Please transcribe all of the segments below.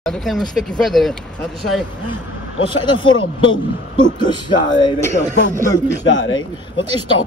En toen gingen we een stukje verder en toen zei ik, wat zijn dat voor een boomboekers daar, hé? weet je wel, boombeukers daar, hé? Wat is dat?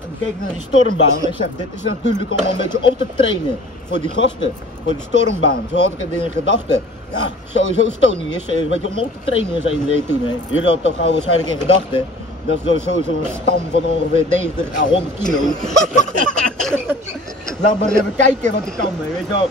En toen keek ik naar die stormbaan en ik zeg, dit is natuurlijk om een beetje op te trainen voor die gasten, voor die stormbaan. Zo had ik het in gedachten. Ja, sowieso Stony is een beetje om op te trainen, zei toen, hè. Jullie hadden toch waarschijnlijk in gedachten. Dat is sowieso een stam van ongeveer 90 à 100 kilo. Laat maar even kijken wat ik kan, weet je wel.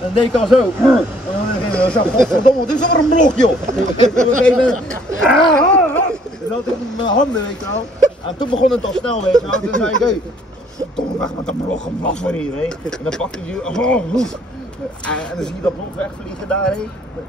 Dan deed ik al zo. En dan ging ik zo, godverdomme, dit is er een blok, joh. En op een gegeven moment, dan had ik mijn handen, weet je wel. En toen begon het al snel, weet je wel. Toen zei ik, hé, weg met dat blok, een was van hier, hé. En dan pakte hij, oh. En dan zie je dat blok wegvliegen daar, hé.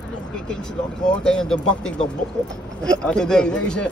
Nog een keer Kingse dat gehoord. En dan bakte ik dat blok op. En toen deed ik deze.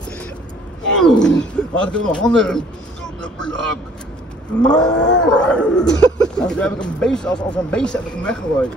Had ik nog handen. Blok. En toen heb ik een beest, als, als een beest heb ik hem weggegooid.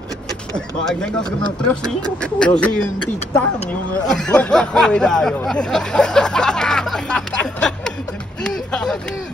Maar ik denk als ik hem nou terug zie, dan zie je een titaan, jongen, een blok weggooien daar, joh.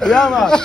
Ja, man.